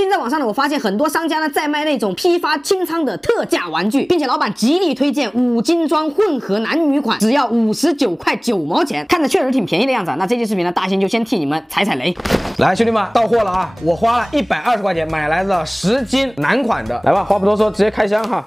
最近在网上呢，我发现很多商家呢在卖那种批发清仓的特价玩具，并且老板极力推荐五金装混合男女款，只要五十九块九毛钱，看着确实挺便宜的样子。那这期视频呢，大仙就先替你们踩踩雷。来，兄弟们，到货了啊！我花了一百二十块钱买来了十斤男款的，来吧，话不多说，直接开箱哈。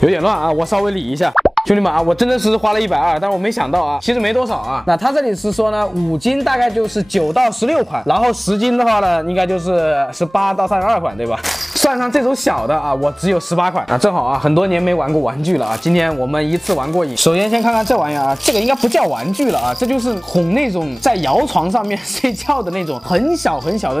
有点乱啊，我稍微理一下。兄弟们啊，我真的是花了一百二，但是我没想到啊，其实没多少啊。那他这里是说呢，五斤大概就是九到十六款，然后十斤的话呢，应该就是十八到三十二款，对吧？算上这种小的啊，我只有十八款啊，正好啊，很多年没玩过玩具了啊，今天我们一次玩过瘾。首先先看看这玩意儿啊，这个应该不叫玩具了啊，这就是哄那种在摇床上面睡觉的那种很小很小的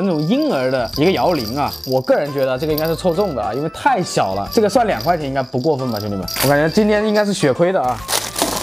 那种婴儿的一个摇铃啊。我个人觉得这个应该是凑重的啊，因为太小了，这个算两块钱应该不过分吧，兄弟们？我感觉今天应该是血亏的啊。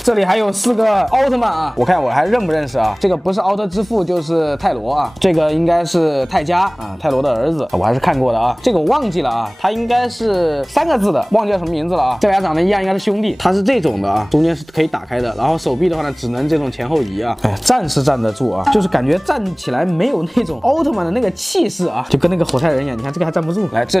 这里还有四个奥特曼啊，我看我还认不认识啊？这个不是奥特之父就是泰罗啊，这个应该是泰迦啊，泰罗的儿子，我还是看过的啊。这个我忘记了啊，他应该是三个字的，忘记叫什么名字了啊。这俩长得一样，应该是兄弟。他是这种的啊，中间是可以打开的，然后手臂的话呢，只能这种前后移啊。哎，站是站得住啊，就是感觉站起来没有那种奥特曼的那个气势啊，就跟那个火柴人一样。你看这个还站不住。来，这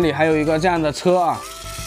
里还有一个这样的车啊，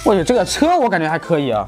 我去，这个车我感觉还可以啊。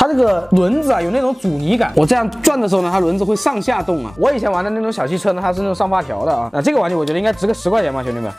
它这个轮子啊，有那种阻尼感。我这样转的时候呢，它轮子会上下动啊。我以前玩的那种小汽车呢，它是那种上发条的啊。那这个玩具我觉得应该值个十块钱吧，兄弟们。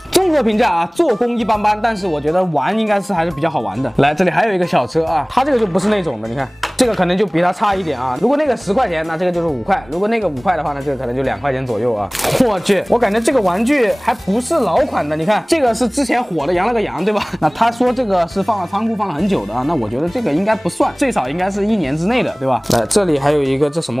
综合评价啊，做工一般般，但是我觉得玩应该是还是比较好玩的。来，这里还有一个小车啊，它这个就不是那种的，你看。这个可能就比它差一点啊。如果那个十块钱，那这个就是五块；如果那个五块的话呢，这个可能就两块钱左右啊。我去，我感觉这个玩具还不是老款的。你看，这个是之前火的羊了个羊，对吧？那他说这个是放了仓库放了很久的啊。那我觉得这个应该不算，最少应该是一年之内的，对吧？来，这里还有一个这什么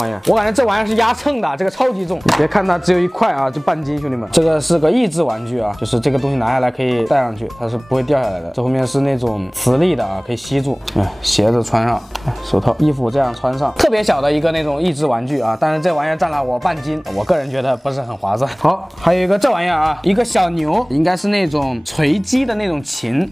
玩意儿？我感觉这玩意儿是压秤的，这个超级重。你别看它只有一块啊，就半斤，兄弟们。这个是个益智玩具啊，就是这个东西拿下来可以戴上去，它是不会掉下来的。这后面是那种磁力的啊，可以吸住。哎，鞋子穿上，手套、衣服这样穿。穿上特别小的一个那种益智玩具啊，但是这玩意儿占了我半斤，我个人觉得不是很划算。好，还有一个这玩意儿啊，一个小牛，应该是那种锤击的那种琴。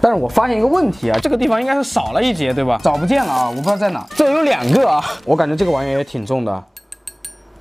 但是我发现一个问题啊，这个地方应该是少了一节，对吧？找不见了啊，我不知道在哪。这有两个啊，我感觉这个玩意儿也挺重的。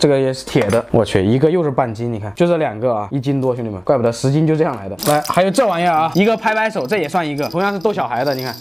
这个也是铁的，我去，一个又是半斤，你看，就这两个啊，一斤多，兄弟们，怪不得十斤就这样来的。来，还有这玩意儿啊，一个拍拍手，这也算一个，同样是逗小孩的，你看。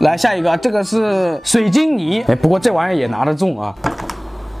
来下一个，这个是水晶泥，哎，不过这玩意儿也拿得重啊。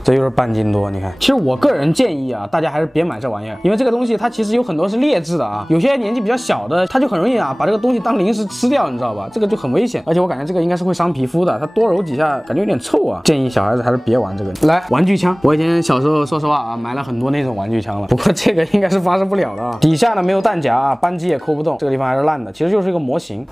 这就是半斤多，你看，其实我个人建议啊，大家还是别买这玩意儿，因为这个东西它其实有很多是劣质的啊，有些年纪比较小的，他就很容易啊把这个东西当零食吃掉，你知道吧？这个就很危险，而且我感觉这个应该是会伤皮肤的，它多揉几下感觉有点臭啊，建议小孩子还是别玩这个。来，玩具枪，我以前小时候说实话啊，买了很多那种玩具枪了，不过这个应该是发射不了的啊，底下呢没有弹夹啊，扳机也抠不动，这个地方还是烂的，其实就是一个模型。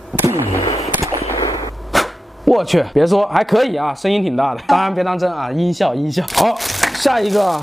我去，别说还可以啊，声音挺大的，当然别当真啊，音效音效。好。下一个，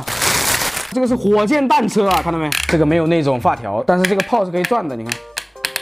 这个是火箭弹车啊，看到没？这个没有那种发条，但是这个炮是可以转的。你看，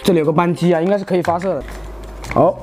这里有个扳机啊，应该是可以发射的。好，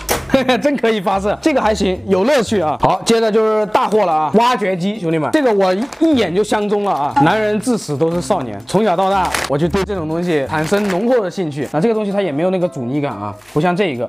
真可以发射，这个还行，有乐趣啊。好，接着就是大货了啊，挖掘机，兄弟们，这个我一眼就相中了啊。男人至死都是少年，从小到大我就对这种东西产生浓厚的兴趣。那这个东西它也没有那个阻尼感啊，不像这一个。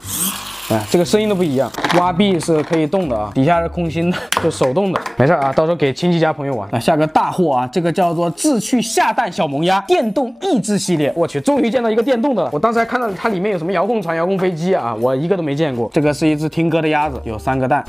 哎，这个声音都不一样。挖币是可以动的啊，底下是空心的，就手动的，没事啊，到时候给亲戚家朋友玩。那下个大货啊，这个叫做智趣下蛋小萌鸭电动益智系列。我去，终于见到一个电动的了。我当时还看到它里面有什么遥控船、遥控飞机啊，我一个都没见过。这个是一只听歌的鸭子，有三个蛋。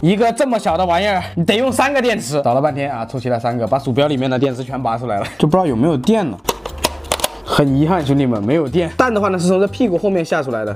一个这么小的玩意儿，你得用三个电池。找了半天啊，凑齐了三个，把鼠标里面的电池全拔出来了，就不知道有没有电了。很遗憾，兄弟们没有电。蛋的话呢，是从这屁股后面下出来的。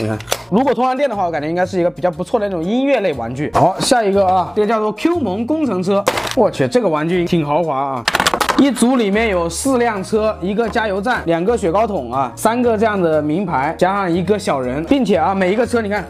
你看，如果通上电的话，我感觉应该是一个比较不错的那种音乐类玩具。好，下一个啊，这个叫做 Q 萌工程车。我去，这个玩具挺豪华啊！一组里面有四辆车，一个加油站，两个雪糕桶啊，三个这样的名牌，加上一个小人，并且啊，每一个车你看。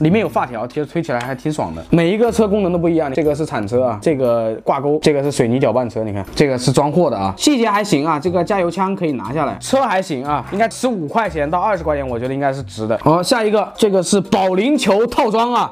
里面有发条，其实推起来还挺爽的。每一个车功能都不一样，这个是铲车啊，这个挂钩，这个是水泥搅拌车。你看，这个是装货的啊，细节还行啊。这个加油枪可以拿下来，车还行啊，应该十五块钱到二十块钱，我觉得应该是值的。好，下一个，这个是保龄球套装啊，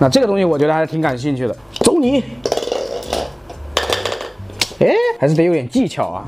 那这个东西我觉得还是挺感兴趣的。走你，哎，还是得有点技巧啊。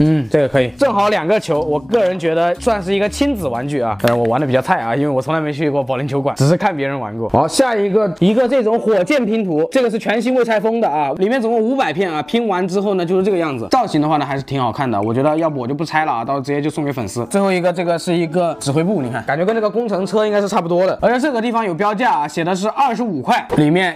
嗯，这个可以，正好两个球，我个人觉得算是一个亲子玩具啊。呃，我玩的比较菜啊，因为我从来没去过保龄球馆，只是看别人玩过。好，下一个一个这种火箭拼图，这个是全新未拆封的啊，里面总共五百片啊，拼完之后呢就是这个样子，造型的话呢还是挺好看的。我觉得要不我就不拆了啊，到时候直接就送给粉丝。最后一个这个是一个指挥部，你看，感觉跟这个工程车应该是差不多的，而且这个地方有标价啊，写的是二十五块，里面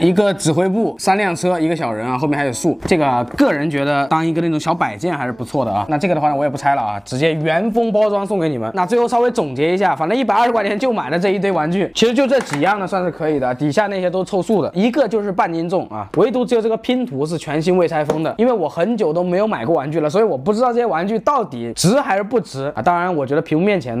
一个指挥部，三辆车，一个小人啊，后面还有树。这个个人觉得当一个那种小摆件还是不错的啊。那这个的话呢，我也不拆了啊，直接原封包装送给你们。那最后稍微总结一下，反正一百二十块钱就买了这一堆玩具，其实就这几样呢算是可以的，底下那些都凑数的，一个就是半斤重啊，唯独只有这个拼图是全新未拆封的。因为我很久都没有买过玩具了，所以我不知道这些玩具到底值还是不值啊。当然，我觉得屏幕面前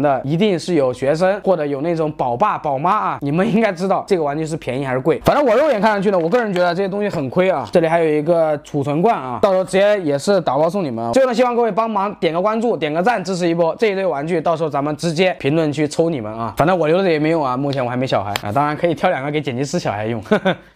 的一定是有学生或者有那种宝爸宝妈啊，你们应该知道这个玩具是便宜还是贵。反正我肉眼看上去呢，我个人觉得这些东西很亏啊。这里还有一个储存罐啊，到时候直接也是打包送你们。最后呢，希望各位帮帮忙点个关注，点个赞，支持一波这一堆玩具。到时候咱们直接评论区抽你们啊。反正我留着也没用啊，目前我还没小孩啊，当然可以挑两个给剪辑师小孩用。